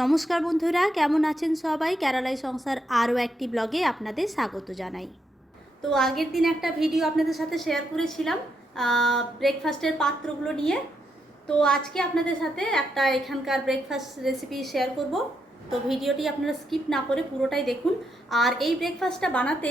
নমস্কার বন্ধুরা, কেমন আছেন সবাই? কেরালাই সংসার আরও একটি ব্লগে আপনাদের স্বাগত জানাই। তো আগের দিন একটা ভিডিও আপনাদের সাথে শেয়ার করেছিলাম ব্রেকফাস্টের পাত্রগুলো নিয়ে। তো আজকে আপনাদের সাথে একটা এখানকার ব্রেকফাস্ট রেসিপি শেয়ার করব। তো ভিডিওটি আপনারা স্কিপ না করে পুরোটাই দেখুন। আর এই ব্রেকফাস্টটা বানাতে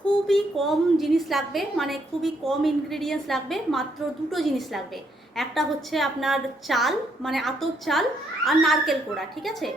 খুবই কম জিনিস লাগবে মানে খুবই কম ইনগ্রেডিয়েন্টস লাগবে, মাত্র দুটো জিনিস লাগবে। একটা হচ্ছে আপনার চাল মানে আতপ চাল আর নারকেল কোড়া, ঠিক আছে?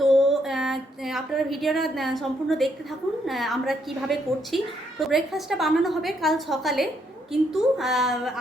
তো আপনারা ভিডিওটা সম্পূর্ণ দেখতে থাকুন আমরা কীভাবে করছি। তো ব্রেকফাস্টটা বানানো হবে কাল সকালে, কিন্তু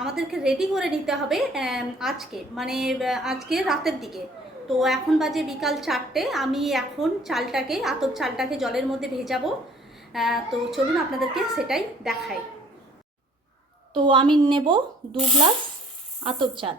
আমাদেরকে রেডি করে নিতে হবে আজকে মানে আজকে রাতের দিকে। তো এখন বাজে বিকাল চারটে, আমি এখন চালটাকে, আতপ চালটাকে জলের মধ্যে ভেজাবো। তো চলুন আপনাদেরকে সেটাই দেখাই। তো আমি নেব দু গ্লাস আতপ চাল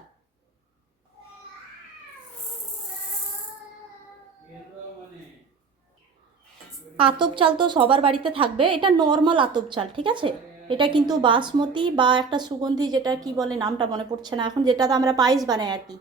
আতপ চাল তো সবার বাড়িতে থাকবে, এটা নর্মাল আতপ চাল, ঠিক আছে? এটা কিন্তু বাসমতি বা একটা সুগন্ধি যেটা কি বলে নামটা মনে পড়ছে না, এখন যেটাতে আমরা পায়েস বানাই আর কি।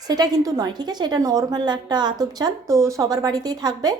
সেটা কিন্তু নয়, ঠিক আছে? এটা নর্মাল একটা আতপ চাল, তো সবার বাড়িতেই থাকবে।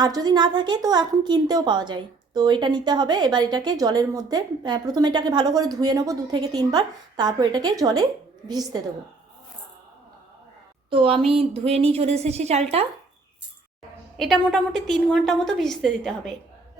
আর যদি না থাকে, তো এখন কিনতেও পাওয়া যায়। তো এটা নিতে হবে। এবার এটাকে জলের মধ্যে প্রথমে এটাকে ভালো করে ধুয়ে নেব দু থেকে তিনবার, তারপর এটাকে জলে ভিজতে দেবো। তো আমি ধুয়ে নিয়ে চলে এসেছি চালটা। এটা মোটামুটি তিন ঘণ্টা মতো ভিজতে দিতে হবে।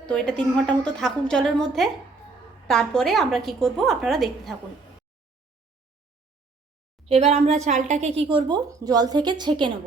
তো এটা তিন ঘণ্টা মতো থাকুক জলের মধ্যে। তারপরে আমরা কি করব, আপনারা দেখতে থাকুন। এবার আমরা চালটাকে কি করব, জল থেকে ছেঁকে নেব।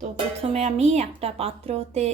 তো প্রথমে আমি একটা পাত্রতে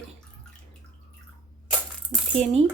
উঠিয়ে নিই।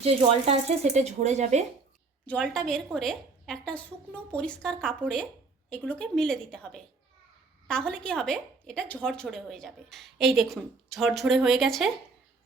যে জলটা আছে সেটা ঝরে যাবে। জলটা বের করে একটা শুকনো পরিষ্কার কাপড়ে এগুলোকে মিলে দিতে হবে। তাহলে কি হবে? এটা ঝরঝরে হয়ে যাবে। এই দেখুন, ঝরঝরে হয়ে গেছে।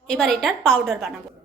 এবার এটার পাউডার বানাবো।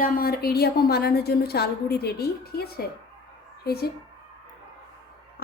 তাহলে আমার ইডিয়াপম বানানোর জন্য চালগুড়ি রেডি ঠিক আছে? এই যে।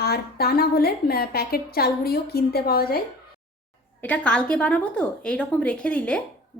আর তা না হলে প্যাকেট চালগুড়িও কিনতে পাওয়া যায়। এটা কালকে বানাবো তো এই রকম রেখে দিলে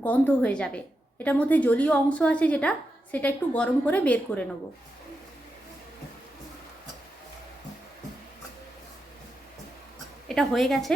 গন্ধ হয়ে যাবে। এটার মধ্যে জলীয় অংশ আছে যেটা, সেটা একটু গরম করে বের করে নেব। এটা হয়ে গেছে,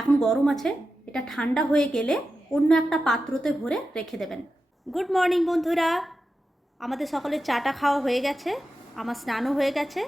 এখন গরম আছে। এটা ঠান্ডা হয়ে গেলে অন্য একটা পাত্রতে ভরে রেখে দেবেন। গুড মর্নিং বন্ধুরা! আমাদের সকলের চাটা খাওয়া হয়ে গেছে, আমার স্নানও হয়ে গেছে।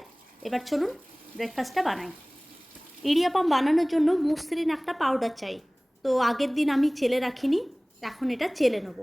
এবার চলুন ব্রেকফাস্টটা বানাই। ইডিয়াপাম বানানোর জন্য মসৃণ একটা পাউডার চাই। তো আগের দিন আমি চেলে রাখিনি, এখন এটা চেলে নেব।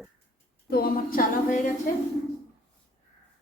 তো আমার চালা হয়ে গেছে।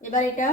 এবার এটা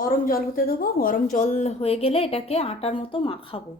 গরম জল হতে দেবো। গরম জল হয়ে গেলে এটাকে আটার মতো মাখাবো।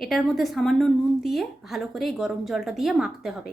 এটার মধ্যে সামান্য নুন দিয়ে ভালো করে এই গরম জলটা দিয়ে মাখতে হবে।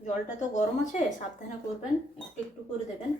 জলটা তো গরম আছে, সাবধানে করবেন, একটু একটু করে দেবেন।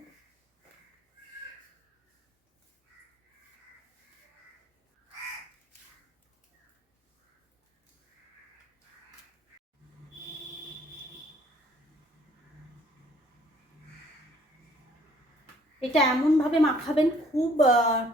এটা এমনভাবে মাখাবেন, খুব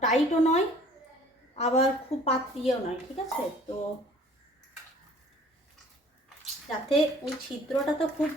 টাইটও নয়, আবার খুব পাতলিও নয়, ঠিক আছে? তো যাতে ওই ছিদ্রটা তো খুব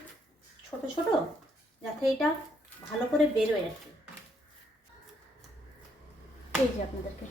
ছোট ছোট, যাতে এটা ভালো করে বেরোয় আর কি। এই যে আপনাদেরকে।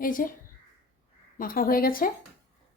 এই যে, মাখা হয়ে গেছে,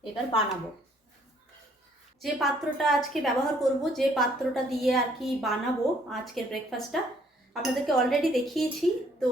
এবার বানাবো। যে পাত্রটা আজকে ব্যবহার করব, যে পাত্রটা দিয়ে আর কি বানাবো আজকের ব্রেকফাস্টটা আপনাদেরকে অলরেডি দেখিয়েছি। তো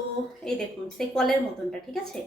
এই দেখুন, সেই কলের মতনটা, ঠিক আছে?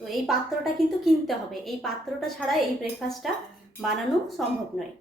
তো এই পাত্রটা কিন্তু কিনতে হবে। এই পাত্রটা ছাড়া এই ব্রেকফাস্টটা বানানো সম্ভব নয়।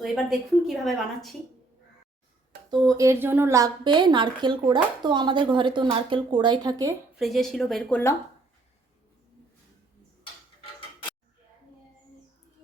তো এবার দেখুন কীভাবে বানাচ্ছি। তো এর জন্য লাগবে নারকেল কোড়া। তো আমাদের ঘরে তো নারকেল কোড়াই থাকে। ফ্রিজে ছিল, বের করলাম।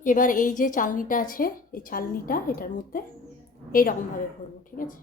এবার এই যে চালনিটা আছে, এই চালনিটা এটার মধ্যে এইরকমভাবে ভরবো, ঠিক আছে?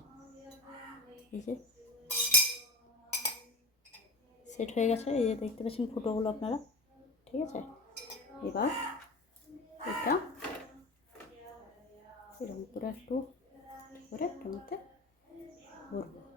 এই যে সেট হয়ে গেছে। এই যে দেখতে পাচ্ছেন ফুটোগুলো আপনারা, ঠিক আছে? এবার এটা এরকম করে একটু করে একটু মধ্যে ভরবো।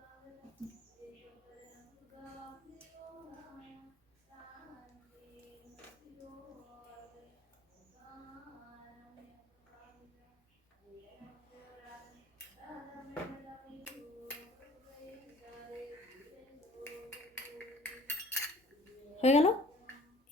হয়ে গেল।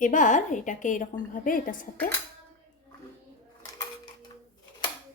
এবার এটাকে এরকমভাবে এটার সাথে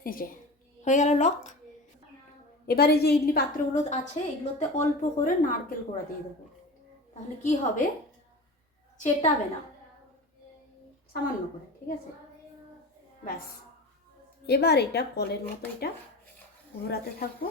এই যে, হয়ে গেল লক। এবার এই যে ইডলি পাত্রগুলো আছে, এগুলোতে অল্প করে নারকেল গোড়া দিয়ে দেবো। তাহলে কি হবে? চেটাবে না। সামান্য করে, ঠিক আছে? ব্যাস। এবার এটা কলের মতো এটা ঘোরাতে থাকব।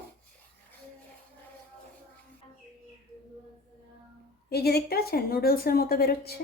এই যে দেখতে পাচ্ছেন? নুডলসের মতো বেরোচ্ছে।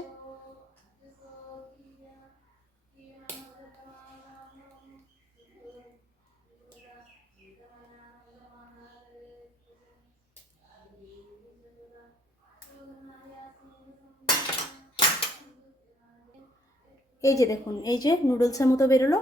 এই যে দেখুন, এই যে নুডলসের মতো বেরোলো।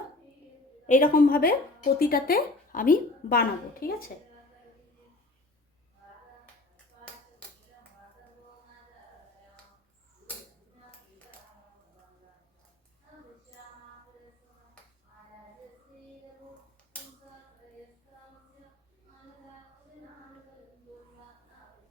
এইরকমভাবে প্রতিটাতে আমি বানাবো, ঠিক আছে?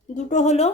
দুটো হলো।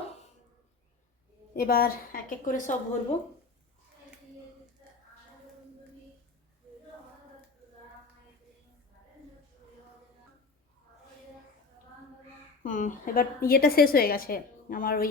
এবার এক এক করে সব ভরবো। হুম, এবার ইয়েটা শেষ হয়ে গেছে। আমার ওই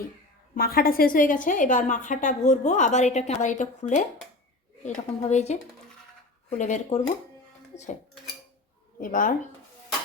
মাখাটা শেষ হয়ে গেছে। এবার মাখাটা ভরবো। আবার এটাকে, আবার এটা খুলে এরকমভাবে এই যে খুলে বের করব। ঠিক আছে? এবার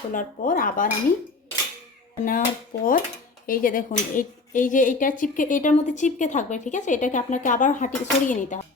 খোলার পর আবার আমি নেওয়ার পর এই যে দেখুন, এই এই যে এইটা চিপকে এটার মধ্যে চিপকে থাকবে, ঠিক আছে? এটাকে আপনাকে আবার হাঁটি সরিয়ে নিতে হবে।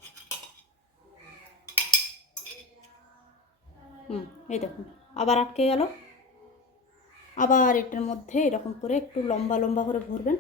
হুম, এই দেখুন, আবার আটকে গেল। আবার এটার মধ্যে এরকম করে একটু লম্বা লম্বা করে ভরবেন,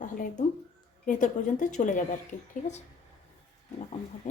তাহলে একদম ভেতর পর্যন্ত চলে যাবে আর কি, ঠিক আছে? এরকমভাবে।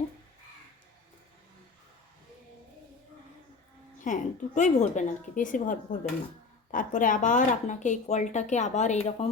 হ্যাঁ দুটোই ভরবেন আর কি, বেশি ভর, ভরবেন না। তারপরে আবার আপনাকে এই কলটাকে আবার এই রকম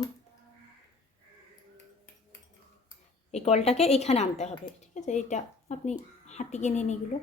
এই কলটাকে এইখানে আনতে হবে, ঠিক আছে? এইটা আপনি হাঁটিয়ে নিন এগুলো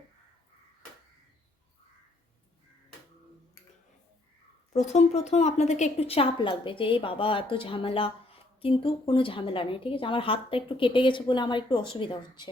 প্রথম প্রথম আপনাদেরকে একটু চাপ লাগবে যে এই বাবা, এত ঝামেলা। কিন্তু কোনো ঝামেলা নেই, ঠিক আছে? আমার হাতটা একটু কেটে গেছে বলে আমার একটু অসুবিধা হচ্ছে।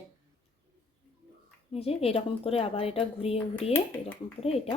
যে এরকম করে আবার এটা ঘুরিয়ে ঘুরিয়ে এরকম করে এটা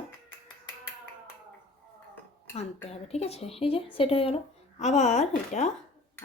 আনতে হবে, ঠিক আছে? এই যে, সেট হয়ে গেল। আবার এটা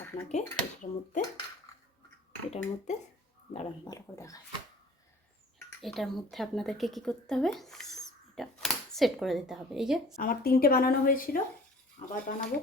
আপনাকে এটার মধ্যে এটার মধ্যে, দাঁড়ান, ভালো করে দেখায় এটার মধ্যে আপনাদেরকে কী করতে হবে? এটা সেট করে দিতে হবে। এই যে, আমার তিনটে বানানো হয়েছিল, আবার বানাবো।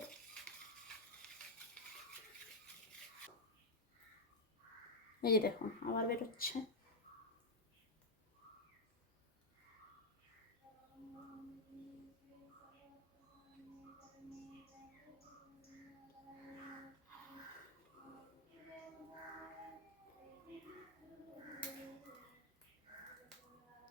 এই যে দেখুন, আবার বেরোচ্ছে।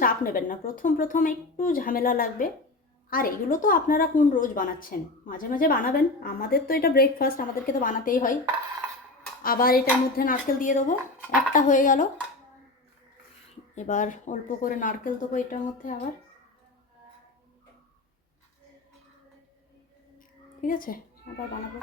চাপ নেবেন না। প্রথম প্রথম একটু ঝামেলা লাগবে। আর এগুলো তো আপনারা কোন রোজ বানাচ্ছেন? মাঝে মাঝে বানাবেন। আমাদের তো এটা ব্রেকফাস্ট আমাদেরকে তো বানাতেই হয়। আবার এটার মধ্যে নারকেল দিয়ে দেবো। একটা হয়ে গেল। এবার অল্প করে নারকেল দেবো এটার মধ্যে আবার। ঠিক আছে? আবার বানাবো।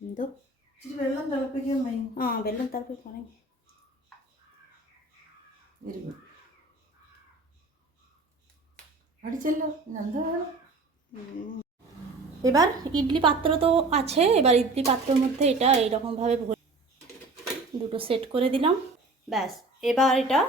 দেখ വെള്ളം തിളപ്പിക്കാൻ മൈ ആ വെള്ളം തിളപ്പിക്കണേ ഇരുന്നു അടിച്ചല്ലോ ഇനി എന്താ വേണം হুম। এবার ইডলি পাত্র তো আছে এবার ইডলি পাত্রের মধ্যে এটা এইরকমভাবে ভরে দুটো সেট করে দিলাম ব্যাস এবার এটা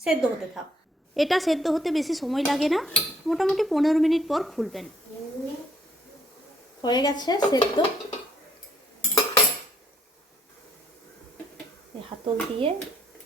সেদ্ধ হতে থাক এটা সেদ্ধ হতে বেশি সময় লাগে না মোটামুটি পনেরো মিনিট পর খুলবেন হয়ে গেছে সেদ্ধ হাতল দিয়ে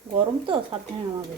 গরম তো, সাবধানে নামাবে।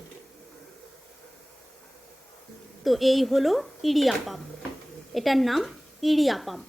তো এই হলো ইডিয়াপাম। এটার নাম ইডিয়াপাম।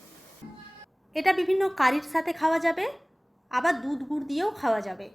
এটা বিভিন্ন কারির সাথে খাওয়া যাবে, আবার দুধ গুড় দিয়েও খাওয়া যাবে।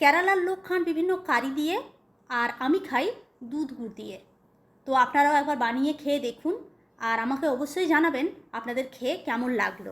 কেরালার লোক খান বিভিন্ন কারি দিয়ে, আর আমি খাই দুধ গুড় দিয়ে। তো আপনারাও একবার বানিয়ে খেয়ে দেখুন, আর আমাকে অবশ্যই জানাবেন আপনাদের খেয়ে কেমন লাগল।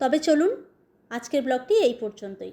তবে চলুন, আজকের ব্লগটি এই পর্যন্তই।